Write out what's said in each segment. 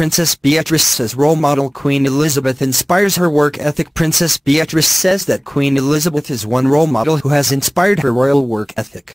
Princess Beatrice says role model Queen Elizabeth inspires her work ethic Princess Beatrice says that Queen Elizabeth is one role model who has inspired her royal work ethic.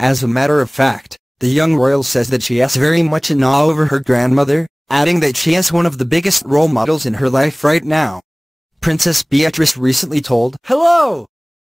As a matter of fact, the young royal says that she is very much in awe over her grandmother, adding that she is one of the biggest role models in her life right now. Princess Beatrice recently told Hello!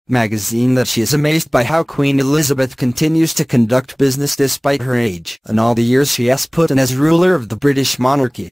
magazine that she is amazed by how Queen Elizabeth continues to conduct business despite her age and all the years she has put in as ruler of the British monarchy.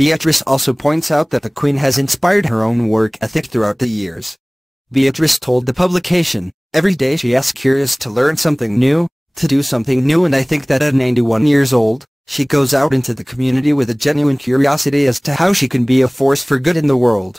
Beatrice also points out that the Queen has inspired her own work ethic throughout the years. Beatrice told the publication, Every day she is curious to learn something new, to do something new and I think that at 91 years old, she goes out into the community with a genuine curiosity as to how she can be a force for good in the world.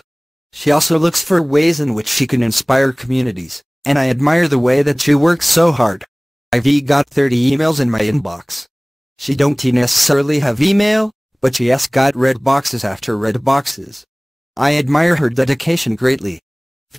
She also looks for ways in which she can inspire communities, and I admire the way that she works so hard. I've got 30 emails in my inbox. She don't necessarily have email, but she has got red boxes after red boxes. I admire her dedication greatly.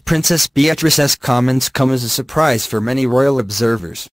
Princess Beatrice's comments come as a surprise for many royal observers.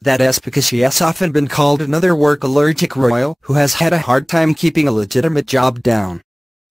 That is because she has often been called another work-allergic royal who has had a hard time keeping a legitimate job down.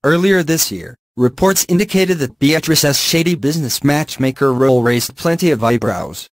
Earlier this year, Reports indicated that Beatrice's shady business matchmaker role raised plenty of eyebrows.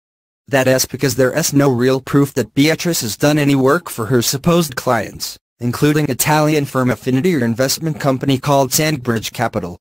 That is because there is no real proof that Beatrice has done any work for her supposed clients, including Italian firm Afiniti or investment company called Sandbridge Capital.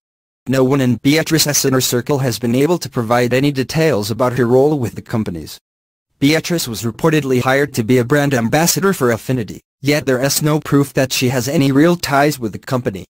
No one in Beatrice's inner circle has been able to provide any details about her role with the companies. Beatrice was reportedly hired to be a brand ambassador for Afiniti, yet there is no proof that she has any real ties with the company.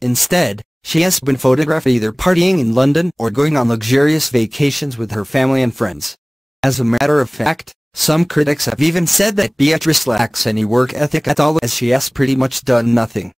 Instead, she has been photographed either partying in London or going on luxurious vacations with her family and friends. As a matter of fact, some critics have even said that Beatrice lacks any work ethic at all as she has pretty much done nothing.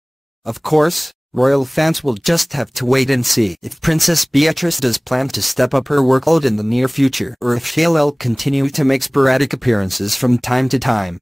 Of course, royal fans will just have to wait and see if Princess Beatrice does plan to step up her workload in the near future or if she'll continue to make sporadic appearances from time to time.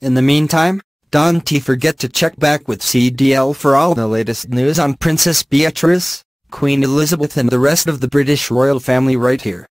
In the meantime, don't forget to check back with CDL for all the latest news on Princess Beatrice, Queen Elizabeth and the rest of the British royal family right here.